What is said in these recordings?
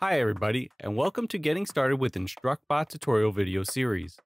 Hi everybody, and welcome to Getting Started with InstructBot tutorial video series.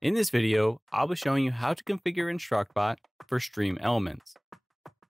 In this video, I'll be showing you how to configure InstructBot for Stream Elements.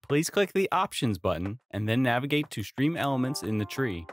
Please click the Options button and then navigate to Stream Elements in the tree.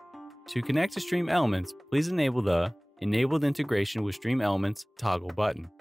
To connect to Stream Elements, please enable the Enabled Integration with Stream Elements toggle button.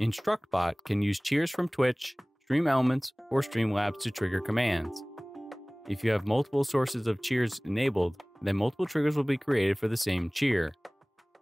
InstructBot can use cheers from Twitch, Stream Elements, or Streamlabs to trigger commands. If you have multiple sources of cheers enabled, then multiple triggers will be created for the same cheer.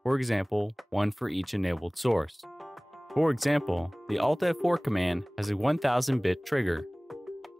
For example, one for each enabled source. For example, the Alt F4 command has a 1000 bit trigger.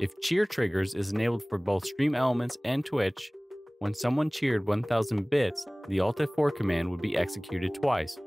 If cheer triggers is enabled for both Stream Elements and Twitch, when someone cheered 1000 bits, the Alt F4 command would be executed twice,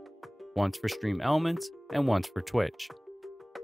once for Stream Elements and once for Twitch.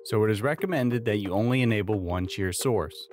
So it is recommended that you only enable one cheer source.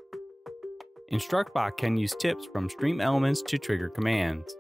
InstructBot can use tips from Stream Elements to trigger commands.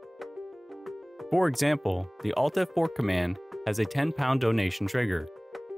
For example, the Alt F4 command has a 10 pound donation trigger.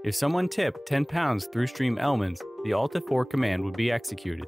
If someone tipped 10 pounds through Stream Elements, the Alt F4 command would be executed.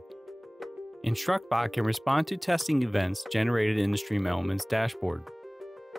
InstructBot can respond to testing events generated in the Stream Elements dashboard.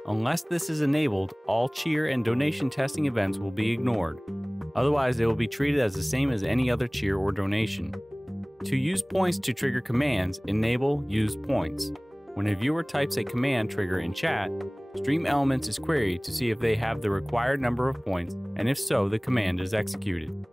Unless this is enabled, all cheer and donation testing events will be ignored. Otherwise, they will be treated as the same as any other cheer or donation. To use points to trigger commands, enable Use Points. When a viewer types a command trigger in chat, Stream Elements is queried to see if they have the required number of points, and if so, the command is executed.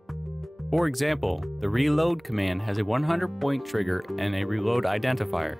For example, the reload command has a 100 point trigger and a reload identifier.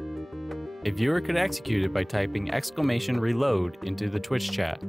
A viewer could execute it by typing exclamation reload into the Twitch chat.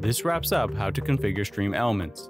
This wraps up how to configure Stream Elements.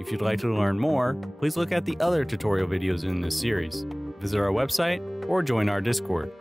If you'd like to learn more, please look at the other tutorial videos in this series, visit our website, or join our Discord.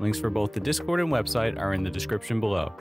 Links for both the Discord and website are in the description below.